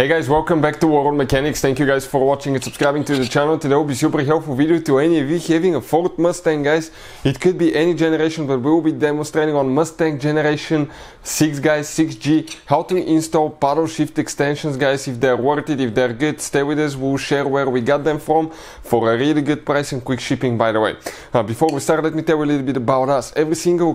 Hey guys, welcome back to World Mechanics. Thank you guys for watching and subscribing to the channel. Today will be super helpful video to any of you having a Ford Mustang guys. It could be any generation but we will be demonstrating on Mustang generation 6 guys, 6G, how to install paddle shift extensions guys. If they're worth it, if they're good, stay with us. We'll share where we got them from for a really good price and quick shipping by the way. Uh, before we start, let me tell you a little bit about us. Every single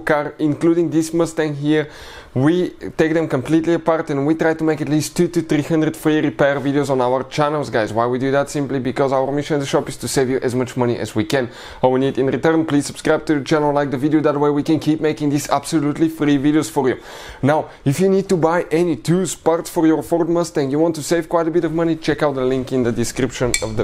car, including this Mustang here, we take them completely apart and we try to make at least 2 to 300 free repair videos on our channels guys. Why we do that? Simply because our mission in the shop is to save you as much money as we can. All we need in return, please subscribe to the channel, like the video, that way we can keep making these absolutely free videos for you. Now, if you need to buy any tools, parts for your Ford Mustang, you want to save quite a bit of money, check out the link in the description of the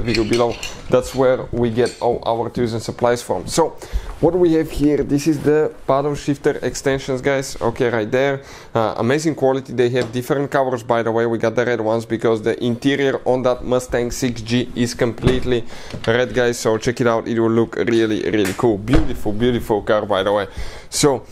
video below. That's where we get all our tools and supplies from. So, what we have here, this is the paddle shifter extensions guys, okay, right there. Uh, amazing quality. They have different covers, by the way. We got the red ones because the interior on that Mustang 6G is completely red, guys. So check it out. It will look really, really cool. Beautiful, beautiful car, by the way. So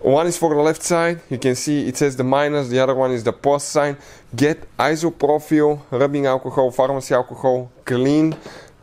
one is for the left side. You can see it says the minus. The other one is the plus sign. Get isopropyl rubbing alcohol, pharmacy alcohol, clean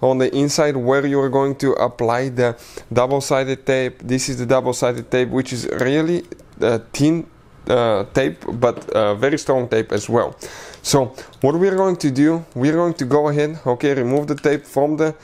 on the inside where you're going to apply the double-sided tape. This is the double-sided tape, which is really uh, thin uh, tape but uh, very strong tape as well. So what we're going to do we're going to go ahead okay remove the tape from the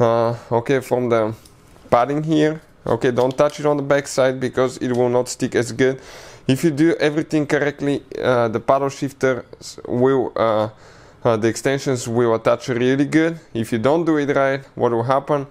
uh, okay from the padding here. Okay don't touch it on the back side because it will not stick as good. If you do everything correctly uh, the paddle shifter will uh, the extensions will attach really good if you don't do it right what will happen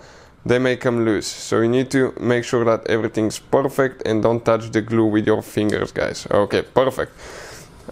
they may come loose. So you need to make sure that everything's perfect and don't touch the glue with your fingers, guys. Okay, perfect.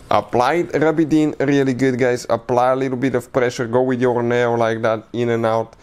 Apply it, rub it in really good, guys. Apply a little bit of pressure. Go with your nail like that, in and out.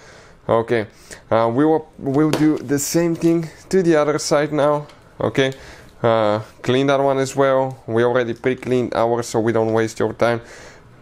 Okay, uh, we will we'll do the same thing to the other side now. Okay, uh, clean that one as well. We already pre-cleaned ours, so we don't waste your time.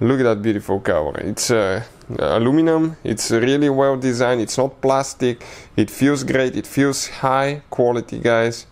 Look at that beautiful cover. It's uh, aluminum. It's really well designed. It's not plastic. It feels great. It feels high quality, guys.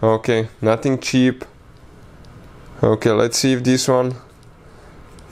Okay, nothing cheap. Okay, let's see if this one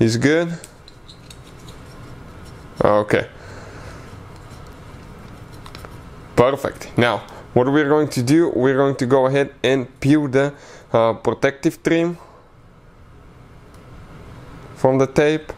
is good. Okay. Perfect. Now, what we're going to do, we're going to go ahead and peel the uh, protective trim from the tape.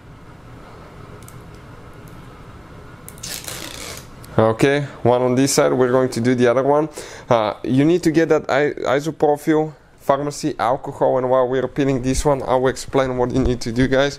Okay, one on this side, we're going to do the other one. Uh, you need to get that isopropyl pharmacy alcohol and while we're peeling this one, I will explain what you need to do guys.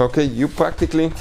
Okay, you practically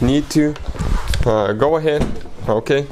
need to uh, go ahead, okay,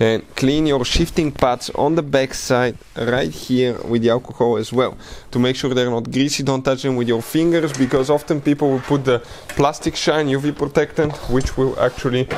and clean your shifting pads on the back side right here with the alcohol as well. To make sure they're not greasy don't touch them with your fingers because often people will put the plastic shine UV protectant which will actually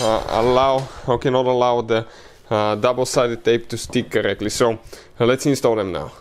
uh, allow okay not allow the uh, double-sided tape to stick correctly. So uh, let's install them now.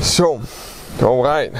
So all right.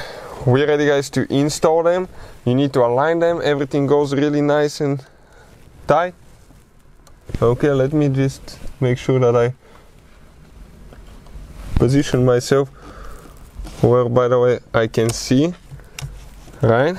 We're ready guys to install them. You need to align them. Everything goes really nice and tight okay let me just make sure that I position myself where by the way I can see right?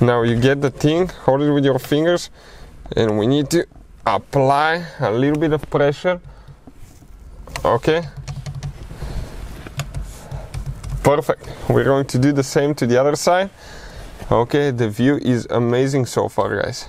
Now you get the thing hold it with your fingers and we need to apply a little bit of pressure. Okay? Perfect. We're going to do the same to the other side. Okay the view is amazing so far guys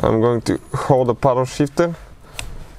I'm going to hold the paddle shifter,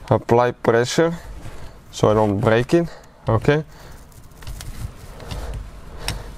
apply pressure so I don't break it, okay?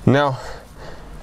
Now,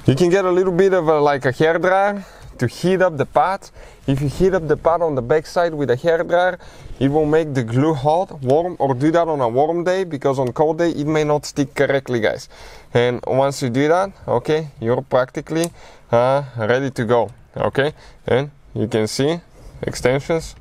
you can get a little bit of a, like a hair dryer to heat up the pad. If you heat up the pad on the back side with a hair dryer, it will make the glue hot, warm, or do that on a warm day because on cold day it may not stick correctly, guys. And once you do that, okay, you're practically uh, ready to go, okay? And you can see extensions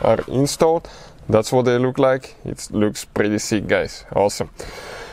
are installed. That's what they look like. It looks pretty sick guys. Awesome.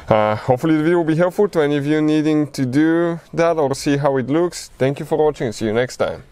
Uh, hopefully the video will be helpful to any of you needing to do that or see how it looks. Thank you for watching. See you next time